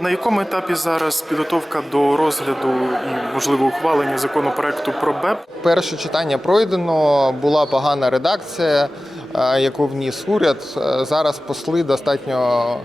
На якому етапі зараз підготовка до розгляду і можливо ухвалення законопроекту про БЕП? Перше читання пройдено, була погана редакція, яку вніс уряд. Е, Зараз посли достатньо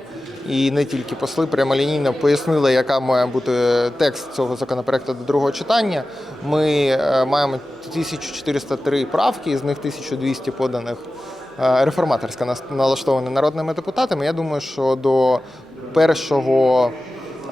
і не тільки посли прямолінійно пояснили, яка має бути текст цього законопроекту до другого читання. Ми е, маємо 1403 правки, з них 1200 поданих е, реформаторсько налаштовані народними депутатами. Я думаю, що до 1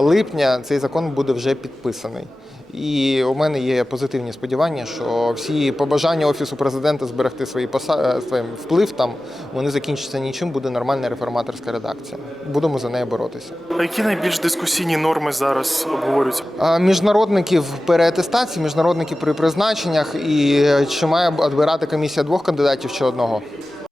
липня цей закон буде вже підписаний. І у мене є позитивні сподівання, що всі побажання офісу президента зберегти свої поса... свій вплив там вони закінчаться нічим. Буде нормальна реформаторська редакція. Будемо за нею боротися. А які найбільш дискусійні норми зараз обговорюються? Міжнародників переатестації, міжнародники при призначеннях і чи має обирати комісія двох кандидатів чи одного?